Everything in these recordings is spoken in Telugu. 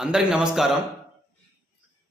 అందరికి నమస్కారం.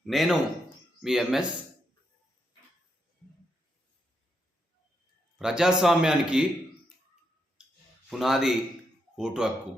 నేను మీ ఎంఎస్ ప్రజాస్వామ్యానికి పునాది ఓటు హక్కు.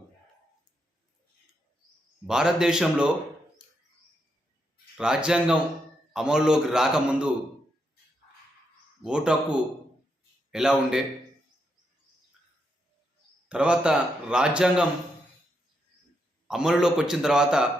భారతదేశంలో రాజ్యాంగం అమలులోకి రాకముందు ఓటు హక్కు ఎలా ఉండే? తర్వాత రాజ్యాంగం అమలులోకి వచ్చిన తర్వాత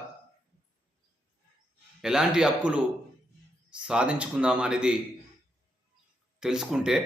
ఎలాంటి హక్కులు సాధించుకుందాం అనేది తెలుసుకుంటే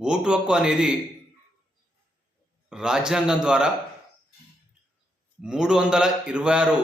ఓటు హక్కు అనేది రాజ్యాంగం ద్వారా మూడు వందల ఇరవై ఆరు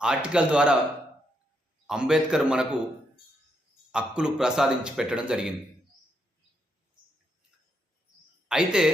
ఆర్టికల్ ద్వారా అంబేద్కర్ మనకు హక్కులు ప్రసాదించి పెట్టడం జరిగింది. అయితే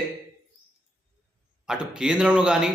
అటు కేంద్రంలో కానీ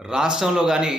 రాష్ట్రంలో కానీ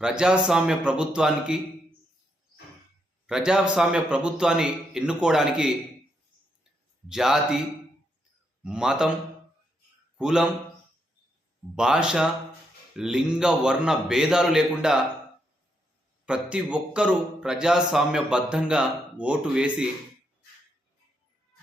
ప్రజాస్వామ్య ప్రభుత్వానికి ప్రజాస్వామ్య ప్రభుత్వాన్ని ఎన్నుకోవడానికి జాతి మతం కులం భాష లింగ వర్ణ భేదాలు లేకుండా ప్రతి ఒక్కరూ ప్రజాస్వామ్యబద్ధంగా ఓటు వేసి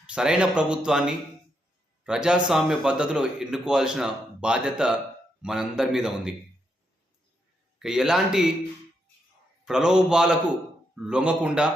సరైన ప్రభుత్వాన్ని ప్రజాస్వామ్య పద్ధతిలో ఎన్నుకోవాల్సిన బాధ్యత మనందరి మీద ఉంది. ఎలాంటి ప్రలోభాలకు లొంగకుండా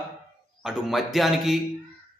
అటు మద్యానికి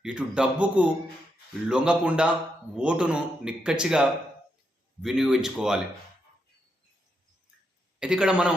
ఇటు డబ్బుకు లొంగకుండా ఓటును నిక్కచ్చిగా వినియోగించుకోవాలి. అయితే ఇక్కడ మనం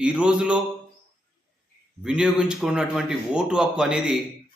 ఈ రోజులో వినియోగించుకున్నటువంటి ఓటు హక్కు అనేది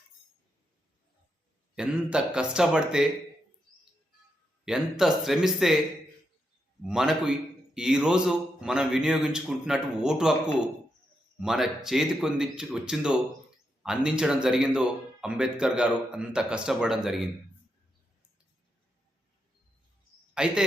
ఎంత కష్టపడితే ఎంత శ్రమిస్తే మనకు ఈరోజు మనం వినియోగించుకుంటున్నట్టు ఓటు హక్కు మన చేతికి అంది వచ్చిందో అందించడం జరిగిందో అంబేద్కర్ గారు అంత కష్టపడడం జరిగింది. అయితే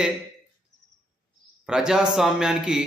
ప్రజాస్వామ్యానికి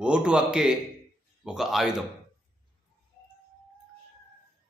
ఓటు హక్కే ఒక ఆయుధం.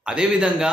అదేవిధంగా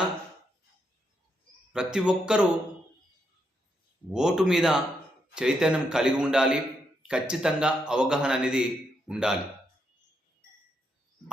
ప్రతి ఒక్కరూ ఓటు మీద చైతన్యం కలిగి ఉండాలి ఖచ్చితంగా అవగాహన అనేది ఉండాలి.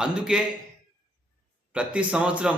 అందుకే ప్రతి సంవత్సరం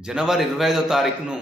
జనవరి ఇరవై ఐదో తారీఖును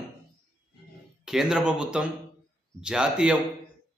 కేంద్ర ప్రభుత్వం జాతీయ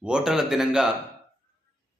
ఓటర్ల దినంగా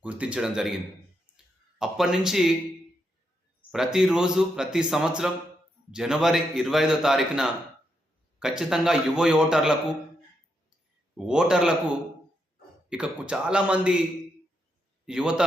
గుర్తించడం జరిగింది. అప్పటి నుంచి ప్రతిరోజు ప్రతి సంవత్సరం జనవరి ఇరవై ఐదో తారీఖున ఖచ్చితంగా యువ ఓటర్లకు ఓటర్లకు ఇక చాలామంది యువత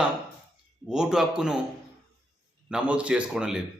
ఓటు హక్కును నమోదు చేసుకోవడం లేదు.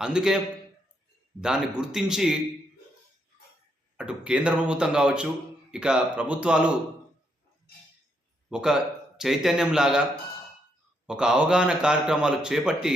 అందుకే దాన్ని గుర్తించి అటు కేంద్ర ప్రభుత్వం కావచ్చు ఇక ప్రభుత్వాలు ఒక చైతన్యం లాగా ఒక అవగాహన కార్యక్రమాలు చేపట్టి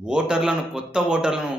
ఓటర్లను కొత్త ఓటర్లను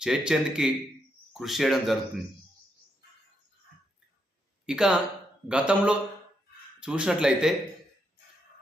చేర్చేందుకు కృషి చేయడం జరుగుతుంది. ఇక గతంలో చూసినట్లయితే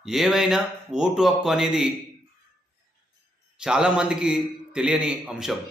ఏమైనా ఓటు హక్కు అనేది చాలామందికి తెలియని అంశం.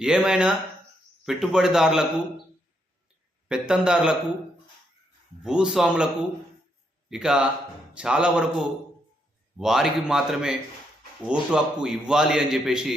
ఏమైనా పెట్టుబడిదారులకు పెత్తందారులకు భూస్వాములకు ఇక చాలా వరకు వారికి మాత్రమే ఓటు హక్కు ఇవ్వాలి అని చెప్పేసి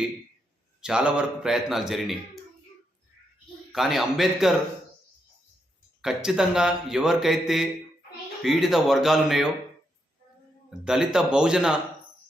చాలా వరకు ప్రయత్నాలు జరిగినాయి. కానీ అంబేద్కర్ ఖచ్చితంగా ఎవరికైతే పీడిత వర్గాలు ఉన్నాయో దళిత బహుజన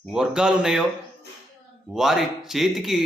వర్గాలు ఉన్నాయో వారి చేతికి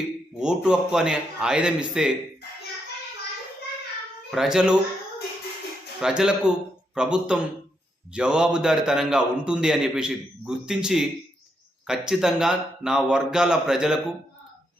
ఓటు హక్కు అనే ఆయుధం ఇస్తే ప్రజలు ప్రజలకు ప్రభుత్వం జవాబుదారితనంగా ఉంటుంది అని చెప్పేసి గుర్తించి ఖచ్చితంగా నా వర్గాల ప్రజలకు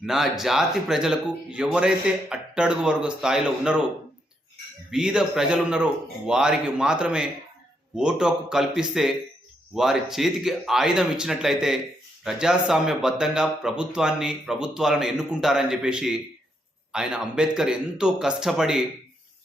నా జాతి ప్రజలకు ఎవరైతే అట్టడుగు వర్గ స్థాయిలో ఉన్నారో బీద ప్రజలు ఉన్నారో వారికి మాత్రమే ఓటు హక్కు కల్పిస్తే వారి చేతికి ఆయుధం ఇచ్చినట్లయితే ప్రజాస్వామ్యబద్ధంగా ప్రభుత్వాన్ని ప్రభుత్వాలను ఎన్నుకుంటారని చెప్పేసి ఆయన అంబేద్కర్ ఎంతో కష్టపడి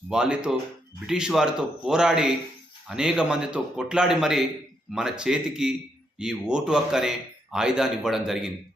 వాళ్ళతో బ్రిటిష్ వారితో పోరాడి అనేక మందితో కొట్లాడి మరి మన చేతికి ఈ ఓటు హక్కు అనే ఆయుధాన్ని ఇవ్వడం జరిగింది.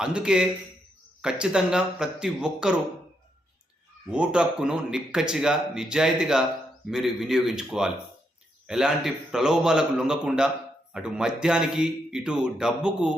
అందుకే ఖచ్చితంగా ప్రతి ఒక్కరూ ఓటు హక్కును నిక్కచ్చిగా నిజాయితీగా మీరు వినియోగించుకోవాలి. ఎలాంటి ప్రలోభాలకు లొంగకుండా అటు మద్యానికి ఇటు డబ్బుకు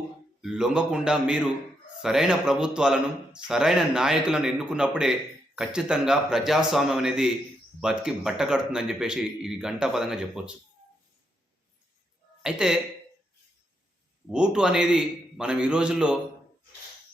లొంగకుండా మీరు సరైన ప్రభుత్వాలను సరైన నాయకులను ఎన్నుకున్నప్పుడే ఖచ్చితంగా ప్రజాస్వామ్యం అనేది బతికి బట్టకడుతుందని చెప్పేసి ఇది గంటాపదంగా చెప్పొచ్చు. అయితే ఓటు అనేది మనం ఈ రోజుల్లో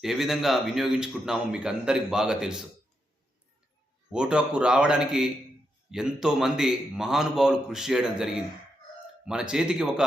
ఏ విధంగా వినియోగించుకుంటున్నామో మీకు అందరికి బాగా తెలుసు. ఓటు హక్కు రావడానికి ఎంతోమంది మహానుభావులు కృషి చేయడం జరిగింది. మన చేతికి ఒక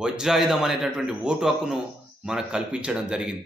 వజ్రాయుధం అనేటటువంటి ఓటు హక్కును మనకు కల్పించడం జరిగింది.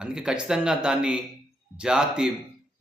అందుకే ఖచ్చితంగా దాన్ని జాతి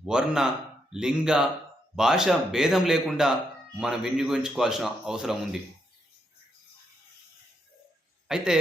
వర్ణ లింగ భాష భేదం లేకుండా మనం వినియోగించుకోవాల్సిన అవసరం ఉంది. అయితే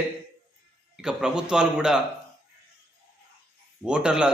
ఇక ప్రభుత్వాలు కూడా ఓటర్ల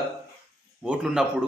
ఓట్లున్నప్పుడు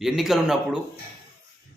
ఎన్నికలు ఉన్నప్పుడు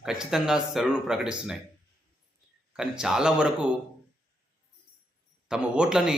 ఖచ్చితంగా సెలవులు ప్రకటిస్తున్నాయి. కానీ చాలా వరకు తమ ఓట్లని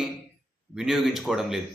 వినియోగించుకోవడం లేదు.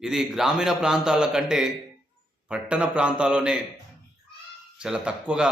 ఇది గ్రామీణ ప్రాంతాల కంటే పట్టణ ప్రాంతాల్లోనే చాలా తక్కువగా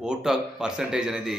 ఓటు పర్సంటేజ్ అనేది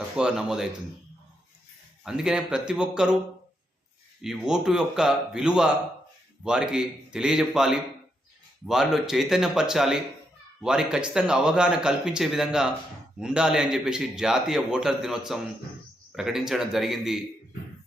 తక్కువ నమోదవుతుంది. అందుకనే ప్రతి ఒక్కరూ ఈ ఓటు యొక్క విలువ వారికి తెలియజెప్పాలి వారిలో చైతన్యపరచాలి వారికి ఖచ్చితంగా అవగాహన కల్పించే విధంగా ఉండాలి అని చెప్పేసి జాతీయ ఓటర్ దినోత్సవం ప్రకటించడం జరిగింది.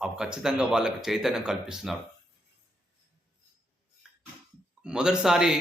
అవి ఖచ్చితంగా వాళ్ళకు చైతన్యం కల్పిస్తున్నారు. మొదటిసారి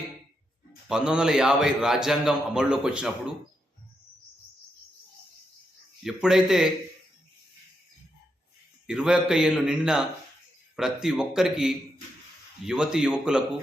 పంతొమ్మిది వందల యాభై రాజ్యాంగం అమలులోకి వచ్చినప్పుడు ఎప్పుడైతే ఇరవై ఒక్క ఏళ్ళు నిండిన ప్రతి ఒక్కరికి యువతి యువకులకు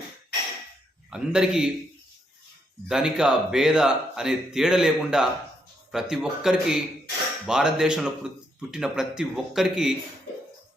అందరికీ ధనిక భేద అనే తేడా లేకుండా ప్రతి ఒక్కరికి భారతదేశంలో పుట్టిన ప్రతి ఒక్కరికి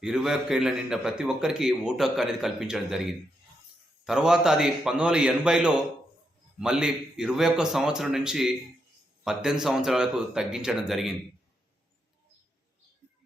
ఇరవై ఒక్క ఏళ్ళ నిండిన ప్రతి ఒక్కరికి ఓటు హక్కు అనేది కల్పించడం జరిగింది. తర్వాత అది పంతొమ్మిది వందల ఎనభైలో మళ్ళీ ఇరవై ఒక్క సంవత్సరం నుంచి పద్దెనిమిది సంవత్సరాలకు తగ్గించడం జరిగింది.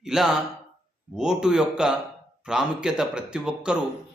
ఇలా ఓటు యొక్క ప్రాముఖ్యత ప్రతి ఒక్కరూ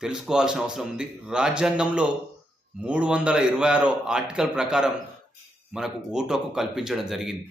తెలుసుకోవాల్సిన అవసరం ఉంది. రాజ్యాంగంలో మూడు వందల ఇరవై ఆరో ఆర్టికల్ ప్రకారం మనకు ఓటు హక్కు కల్పించడం జరిగింది.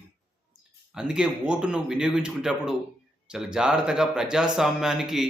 అందుకే ఓటును వినియోగించుకునేటప్పుడు చాలా జాగ్రత్తగా ప్రజాస్వామ్యానికి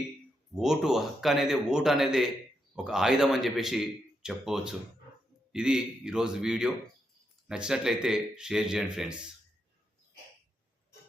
ఓటు హక్కు అనేది ఓటు అనేది ఒక ఆయుధం అని చెప్పేసి చెప్పవచ్చు. ఇది ఈరోజు వీడియో. నచ్చినట్లయితే షేర్ చేయండి ఫ్రెండ్స్.